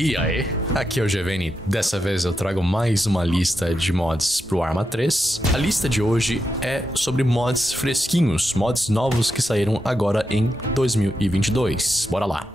E aí, aqui é o GVN. Dessa vez eu trago mais uma lista de mods pro Arma 3. A lista de hoje é sobre mods fresquinhos, mods novos que saíram agora em 2022. Bora lá!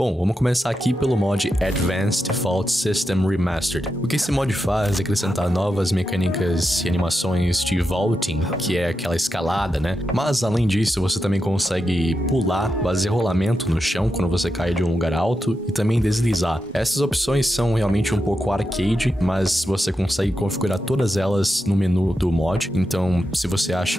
Bom, vamos começar aqui pelo mod Advanced Default System Remastered. O que esse mod faz é acrescentar novas mecânicas e animações de vaulting, que é aquela escalada, né? Mas além disso, você também consegue pular, fazer rolamento no chão quando você cai de um lugar alto e também deslizar. Essas opções são realmente um pouco arcade, mas você consegue configurar todas elas no menu do mod. Então, se você acha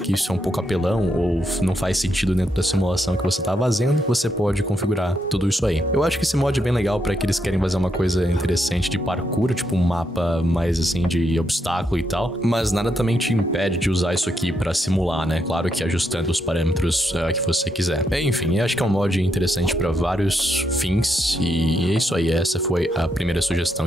que isso é um pouco apelão ou não faz sentido dentro da simulação que você está fazendo, você pode configurar tudo isso aí. Eu acho que esse mod é bem legal para que eles querem fazer uma coisa interessante de parkour, tipo um mapa mais assim de obstáculo e tal, mas nada também te impede de usar isso aqui para simular, né? Claro que ajustando os parâmetros uh, que você quiser. Enfim, acho que é um mod interessante para vários fins e é isso aí. Essa foi a primeira sugestão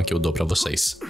que eu dou para vocês.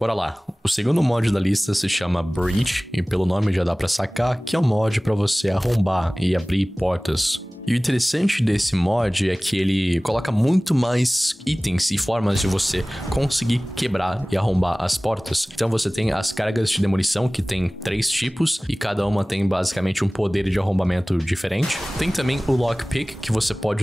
Bora lá. O segundo mod da lista se chama Breach e pelo nome já dá para sacar que é um mod para você arrombar e abrir portas e o interessante desse mod é que ele coloca muito mais itens e formas de você conseguir quebrar e arrombar as portas. Então você tem as cargas de demolição, que tem três tipos, e cada uma tem basicamente um poder de arrombamento diferente. Tem também o lockpick, que você pode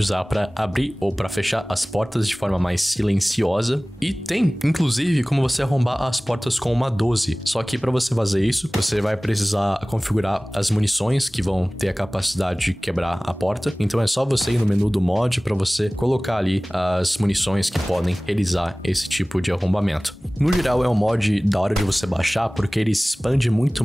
usar para abrir ou para fechar as portas de forma mais silenciosa. E tem, inclusive, como você arrombar as portas com uma 12. Só que para você fazer isso, você vai precisar configurar as munições que vão ter a capacidade de quebrar a porta. Então é só você ir no menu do mod para você colocar ali as munições que podem realizar esse tipo de arrombamento. No geral é um mod da hora de você baixar porque ele expande muito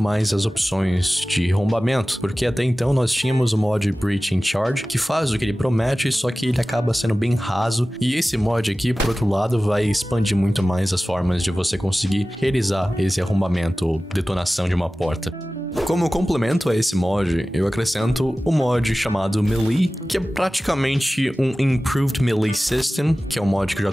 mais as opções de arrombamento, porque até então nós tínhamos o mod Breach in Charge que faz o que ele promete, só que ele acaba sendo bem raso e esse mod aqui, por outro lado, vai expandir muito mais as formas de você conseguir realizar esse arrombamento ou detonação de uma porta. Como complemento a esse mod, eu acrescento o mod chamado Melee, que é praticamente um Improved Melee System, que é um mod que eu já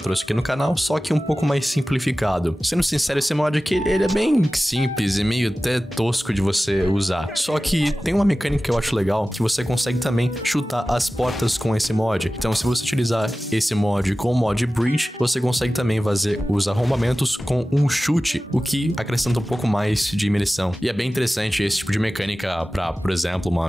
trouxe aqui no canal, só que um pouco mais simplificado. Sendo sincero, esse mod aqui, ele é bem simples e meio até tosco de você usar. Só que tem uma mecânica que eu acho legal, que você consegue também chutar as portas com esse mod. Então, se você utilizar esse mod com o mod Breach, você consegue também fazer os arrombamentos com um chute, o que acrescenta um pouco mais de imersão. E é bem interessante esse tipo de mecânica para, por exemplo, uma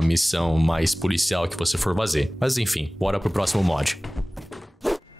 missão mais policial que você for fazer. Mas enfim, bora pro próximo mod.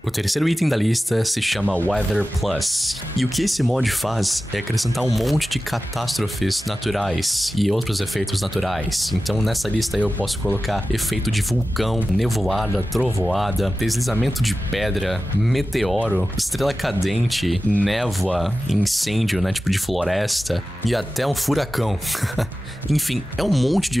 O terceiro item da lista se chama Weather Plus, e o que esse mod faz é acrescentar um monte de catástrofes naturais e outros efeitos naturais. Então nessa lista eu posso colocar efeito de vulcão, nevoada, trovoada, deslizamento de pedra, meteoro, estrela cadente, névoa, incêndio, né, tipo de floresta e até um furacão. Enfim, é um monte de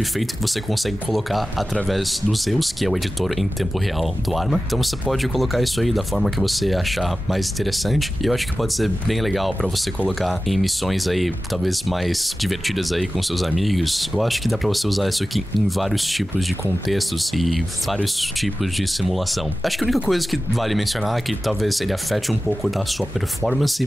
efeito que você consegue colocar através do Zeus, que é o editor em tempo real do Arma. Então você pode colocar isso aí da forma que você achar mais interessante. E eu acho que pode ser bem legal para você colocar em missões aí, talvez mais divertidas aí com seus amigos. Eu acho que dá para você usar isso aqui em vários tipos de contextos e vários tipos de simulação. Acho que a única coisa que vale mencionar é que talvez ele afete um pouco da sua performance,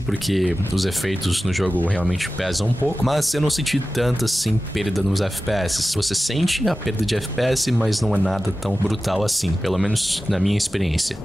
porque os efeitos no jogo realmente pesam um pouco, mas eu não senti tanta assim perda nos FPS. Você sente a perda de FPS, mas não é nada tão brutal assim, pelo menos na minha experiência.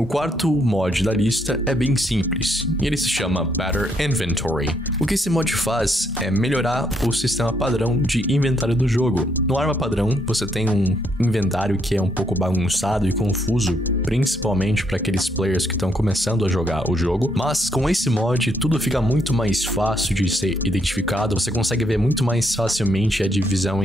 O quarto mod da lista é bem simples, e ele se chama Better Inventory. O que esse mod faz é melhorar o sistema padrão de inventário do jogo. No arma padrão, você tem um inventário que é um pouco bagunçado e confuso, principalmente para aqueles players que estão começando a jogar o jogo, mas com esse mod tudo fica muito mais fácil de ser identificado, você consegue ver muito mais facilmente a divisão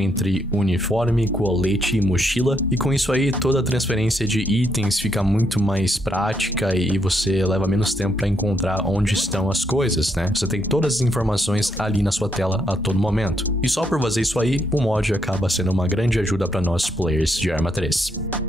entre uniforme, colete e mochila, e com isso aí toda a transferência de itens fica muito mais prática e você leva menos tempo para encontrar onde estão as coisas, né? Você tem todas as informações ali na sua tela a todo momento. E só por fazer isso aí, o mod acaba sendo uma grande ajuda para nós players de Arma 3.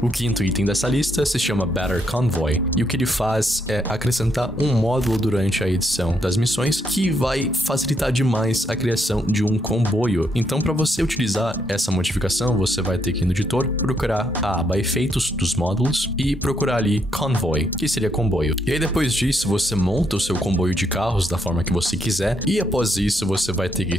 O quinto item dessa lista se chama Better Convoy, e o que ele faz é acrescentar um módulo durante a edição das missões que vai facilitar demais a criação de um comboio. Então, para você utilizar essa modificação, você vai ter que no editor, procurar a aba Efeitos dos módulos e procurar ali Convoy, que seria comboio. E aí depois disso, você monta o seu comboio de carros da forma que você quiser, e após isso, você vai ter que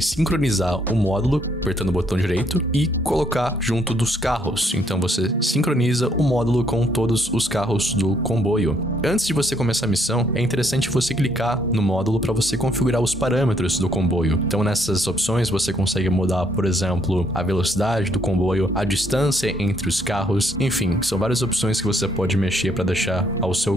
sincronizar o módulo, apertando o botão direito, e colocar junto dos carros. Então você sincroniza customiza o módulo com todos os carros do comboio. Antes de você começar a missão, é interessante você clicar no módulo para você configurar os parâmetros do comboio. Então, nessas opções, você consegue mudar, por exemplo, a velocidade do comboio, a distância entre os carros, enfim, são várias opções que você pode mexer para deixar ao seu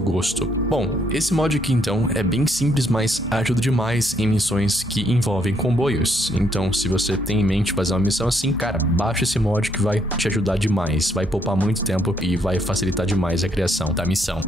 gosto. Bom, esse mod aqui então é bem simples, mas ajuda demais em missões que envolvem comboios. Então, se você tem em mente fazer uma missão assim, cara, baixa esse mod que vai te ajudar demais, vai poupar muito tempo e vai facilitar demais a criação da missão.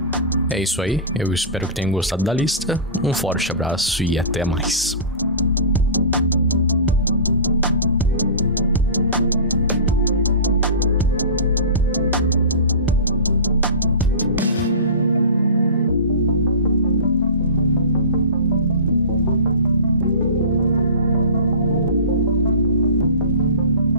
É isso aí, eu espero que tenham gostado da lista. Um forte abraço e até mais.